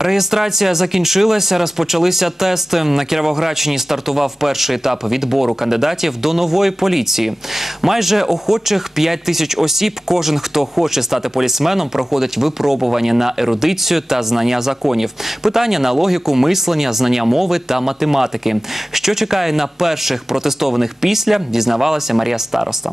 Реєстрація закінчилася, розпочалися тести. На Кіровоградщині стартував перший етап відбору кандидатів до нової поліції. Майже охочих 5 тисяч осіб. Кожен, хто хоче стати полісменом, проходить випробування на ерудицію та знання законів. Питання на логіку, мислення, знання мови та математики. Що чекає на перших протестованих після, дізнавалася Марія Староста.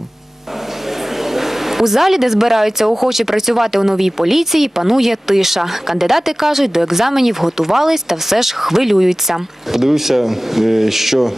У залі, де збираються охочі працювати у новій поліції, панує тиша. Кандидати кажуть, до екзаменів готувались та все ж хвилюються. Подивився, е, що,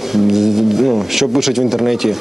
ну, що пишуть в інтернеті.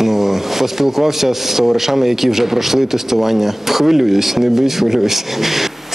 Ну, поспілкувався з товаришами, які вже пройшли тестування. Хвилююсь, не боюсь, хвилююсь.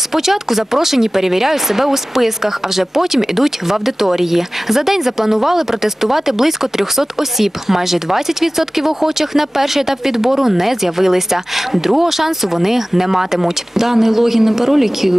Спочатку запрошені перевіряють себе у списках, а вже потім ідуть в аудиторії. За день запланували протестувати близько 300 осіб. Майже 20% охочих на перший етап відбору не з'явилися. Другого шансу вони не матимуть. Даний логін і пароль, які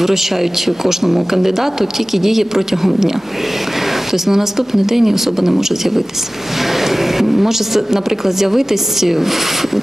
вручають кожному кандидату, тільки діє протягом дня. Тобто на наступний день особа не може з'явитися. Може, наприклад, з'явитись в-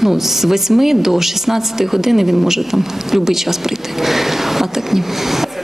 ну, з 8 до 16 години він може там будь-який час прийти. А так ні.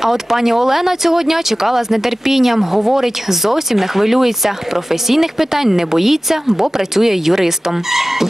А от пані Олена цього дня чекала з нетерпінням. Говорить, зовсім не хвилюється. Професійних питань не боїться, бо працює юристом.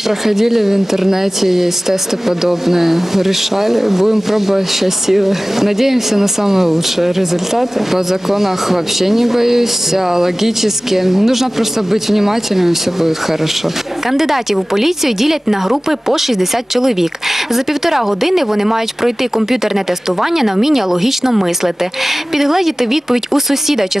Проходили в интернете, есть тесты подобные, решали. Будем пробовать сейчас силы. Надеемся на самые лучшие результаты. По законах вообще не боюсь, а логически. Нужно просто быть внимательным, и все будет хорошо. Кандидатів у поліцію ділять на групи по 60 чоловік. За півтора години вони мають пройти комп'ютерне тестування на вміння логічно мислити. Підгледіти відповідь у сусіда чи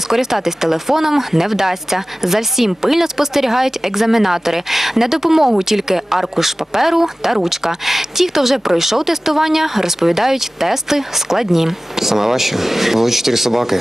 скористатись телефоном не вдасться. За всім пильно спостерігають екзаменатори. На допомогу тільки аркуш паперу та ручка. Ті, хто вже пройшов тестування, розповідають, тести складні. Саме важче. Було чотири собаки,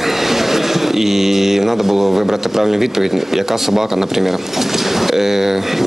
і треба було вибрати правильну відповідь, яка собака, наприклад,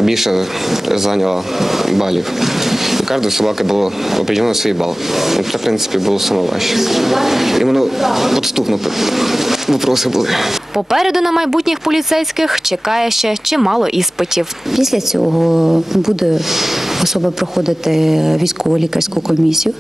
більше зайняла балів. У кожної собаки було определено свій бал. Ну, Це, в принципі, було саме важче. І воно підступно вопроси були. Попереду на майбутніх поліцейських чекає ще чимало іспитів. Після цього буде особа проходити військово лікарську комісію,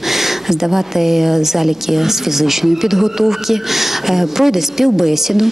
здавати заліки з фізичної підготовки, е, пройде співбесіду.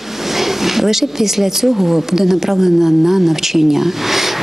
Лише після цього буде направлена на навчання.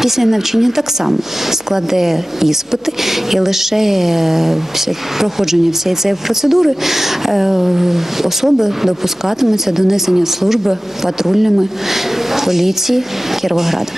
Після навчання так само складе іспити, і лише е, після проходження всієї цієї процедури е, особи допускатимуться до несення служби патрульними поліції Кіровограда.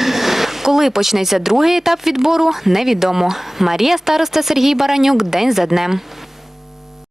Коли почнеться другий етап відбору, невідомо. Марія Староста Сергій Баранюк день за днем.